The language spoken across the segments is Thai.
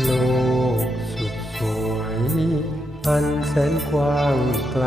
โลกสุดสวย อันแสนกว้างไกล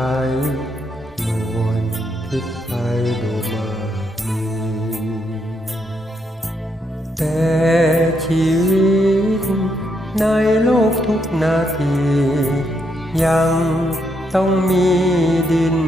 มวลพิษภัยดูมามีแต่ชีวิต ในโลกทุกนาที ยังต้องมีดิน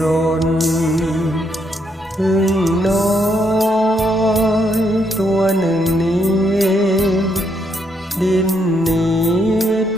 รนพึ่งน้อยตัวหนึ่ง ดินหนี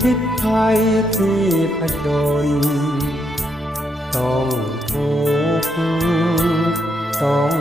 พิษภัยที่ผจญต้องทุกข์ต้อง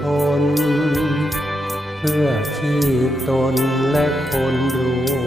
ทน เพื่อชีพตนและคนร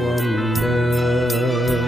วมเดิน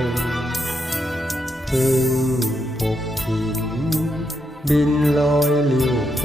พึ่งปกหิน บินลอยลิวเป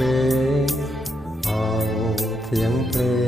เอาเสียงเพลง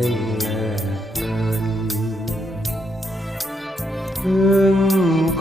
พึ่ง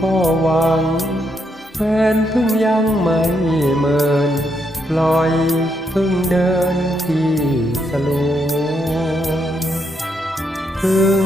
ก็หวัง แฟนพึ่งยังไม่เมิน ปล่อยพึ่งเดินที่สลว์พึ่ง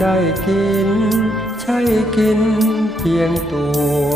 ได้กิน ใช่กินเพียงตัว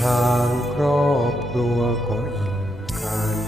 ทางครอบครัวก็อิ่มกัน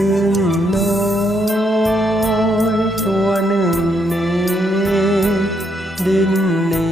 พึ่งน้อยตัวหนึ่งนี้ดินหนี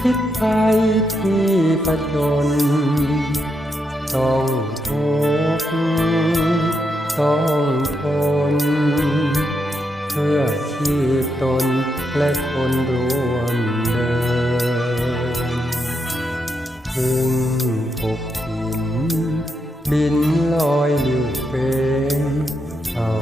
พิษภัยที่ประจนต้องทุกข์ต้องทน เพื่อชีพตนและคนรวมเดินพึ่งอกหิน บินลอยลิวเป็นเอา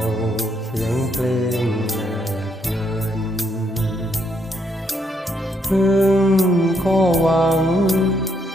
เสียงเพลงแลกเงินพึ่งก็หวัง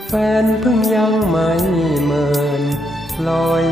แฟนพึ่งยังไม่เมินลอย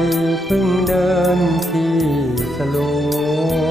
พึ่งเดินที่สลั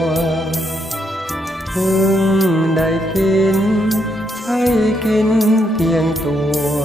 วพึ่งได้กิน ใช่กินเพียงตัว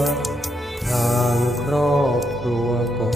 ทางครอบครัวก็